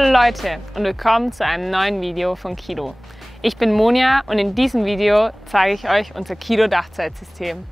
Hallo Leute und willkommen zu einem neuen Video von Kido. Ich bin Monja und in diesem Video zeige ich euch unser Kido Dachzeltsystem.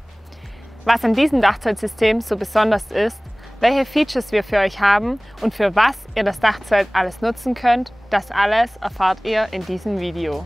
Was an diesem Dachzeltsystem so besonders ist, welche Features wir für euch haben und für was ihr das Dachzelt alles nutzen könnt, das alles erfahrt ihr in diesem Video.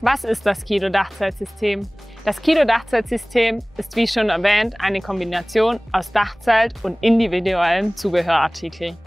Was ist das Kido Dachzeltsystem? Das Kido Dachzeltsystem ist wie schon erwähnt eine Kombination aus Dachzelt und individuellen Zubehörartikeln.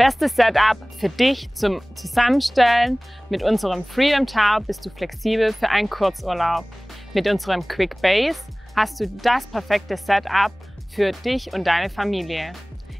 Bestes Setup für dich zum Zusammenstellen. Mit unserem Freedom Tower bist du flexibel für einen Kurzurlaub. Mit unserem Quick Base hast du das perfekte Setup für dich und deine Familie.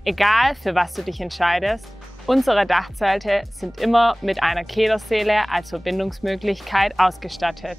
Egal für was du dich entscheidest, unsere Dachzelte sind immer mit einer Kederseele als Verbindungsmöglichkeit ausgestattet.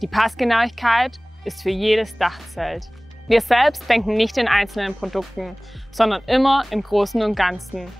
Die Passgenauigkeit ist für jedes Dachzelt. Wir selbst denken nicht in einzelnen Produkten, sondern immer im Großen und Ganzen.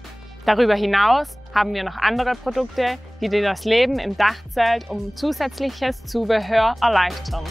Darüber hinaus haben wir noch andere Produkte, die dir das Leben im Dachzelt um zusätzliches Zubehör erleichtern.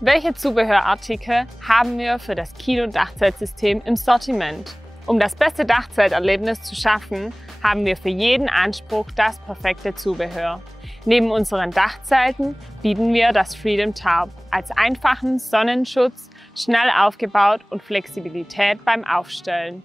Welche Zubehörartikel haben wir für das Kilo Dachzeltsystem im Sortiment? Um das beste Dachzelterlebnis zu schaffen, haben wir für jeden Anspruch das perfekte Zubehör. Neben unseren Dachzelten bieten wir das Freedom Tarp als einfachen Sonnenschutz, schnell aufgebaut und Flexibilität beim Aufstellen.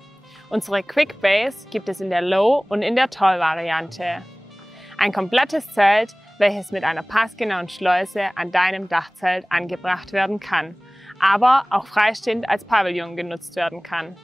Unsere Quick Base gibt es in der Low- und in der Tall-Variante. Ein komplettes Zelt, welches mit einer passgenauen Schleuse an deinem Dachzelt angebracht werden kann, aber auch freistehend als Pavillon genutzt werden kann.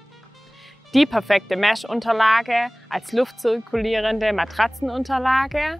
Die perfekte Mesh-Unterlage als luftzirkulierende Matratzenunterlage.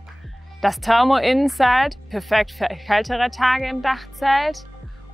Das Thermo-Innenzelt, perfekt für kältere Tage im Dachzelt.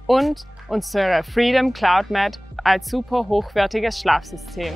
Und unsere Freedom Cloud Mat als super hochwertiges Schlafsystem.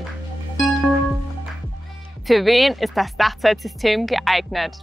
Für wen ist das Dachzeltsystem geeignet?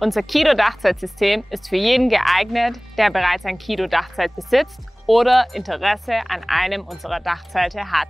Unser Kido-Dachzeltsystem ist für jeden geeignet, der bereits ein Kido-Dachzelt besitzt oder Interesse an einem unserer Dachzelte hat.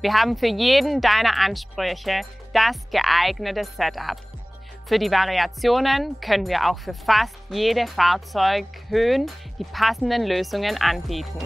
Wir haben für jeden deiner Ansprüche das geeignete Setup. Für die Variationen können wir auch für fast jede Fahrzeughöhen die passenden Lösungen anbieten.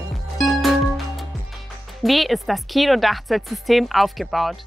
Wie ist das Kido-Dachzeltsystem aufgebaut?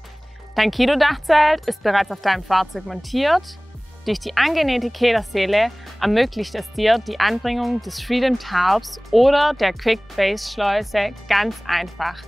Dein Kido-Dachzelt ist bereits auf deinem Fahrzeug montiert. Durch die angenähte Kederseele ermöglicht es dir die Anbringung des Freedom Taubs oder der Quick Base Schleuse ganz einfach.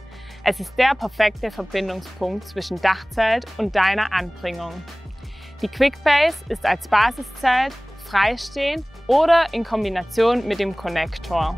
Es ist der perfekte Verbindungspunkt zwischen Dachzelt und deiner Anbringung. Die Quickbase ist als Basiszelt freistehend oder in Kombination mit dem Konnektor.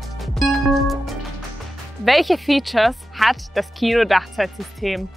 Welche Features hat das Kido Dachzeltsystem?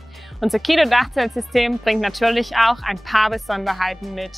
Unser Kido Dachzeltsystem bringt natürlich auch ein paar Besonderheiten mit.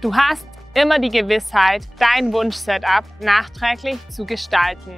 Du hast immer die Gewissheit, dein Wunsch-Setup nachträglich zu gestalten.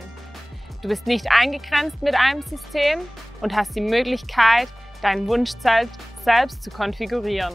Du bist nicht eingegrenzt mit einem System und hast die Möglichkeit, dein Wunschzelt selbst zu konfigurieren.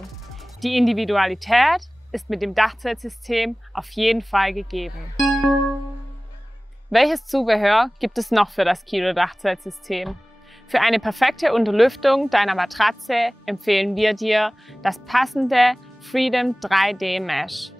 Die Individualität ist mit dem Dachzeltsystem auf jeden Fall gegeben. Welches Zubehör gibt es noch für das Kilo Dachzeltsystem? Für eine perfekte Unterlüftung deiner Matratze empfehlen wir dir das passende Freedom 3D Mesh.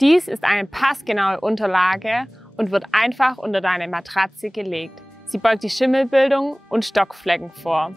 Dies ist eine passgenaue Unterlage und wird einfach unter deine Matratze gelegt. Sie beugt die Schimmelbildung und Stockflecken vor.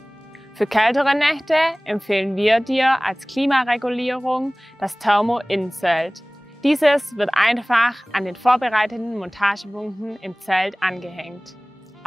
Für kältere Nächte empfehlen wir dir als Klimaregulierung das Thermo Innenzelt. Dieses wird einfach an den vorbereiteten Montagepunkten im Zelt angehängt.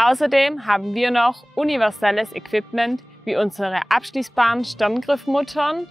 Außerdem haben wir noch universelles Equipment wie unsere abschließbaren Sterngriffmuttern,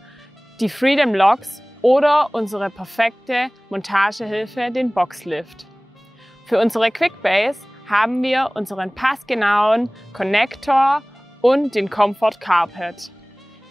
die Freedom Locks oder unsere perfekte Montagehilfe, den Boxlift. Für unsere Quickbase haben wir unseren passgenauen Connector und den Comfort Carpet.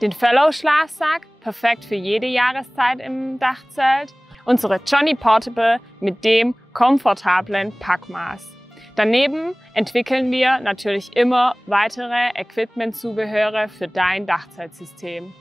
Den Fellow Schlafsack, perfekt für jede Jahreszeit im Dachzelt. Unsere Johnny Portable mit dem komfortablen Packmaß. Daneben entwickeln wir natürlich immer weitere Equipment-Zubehöre für dein Dachzeltsystem.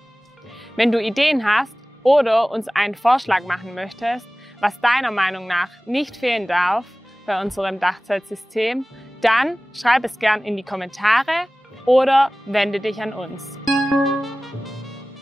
Wenn du Ideen hast oder uns einen Vorschlag machen möchtest, was deiner Meinung nach nicht fehlen darf, bei unserem Dachzeltsystem, dann schreib es gern in die Kommentare oder wende dich an uns.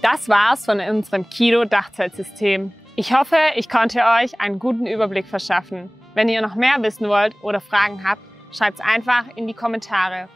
Das war's von unserem Kilo Dachzeltsystem. Ich hoffe, ich konnte euch einen guten Überblick verschaffen. Wenn ihr noch mehr wissen wollt oder Fragen habt, schreibt es einfach in die Kommentare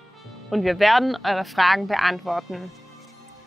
und wir werden eure Fragen beantworten.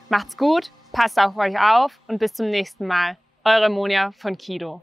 Macht's gut, passt auf euch auf und bis zum nächsten Mal. Eure Monja von Kido.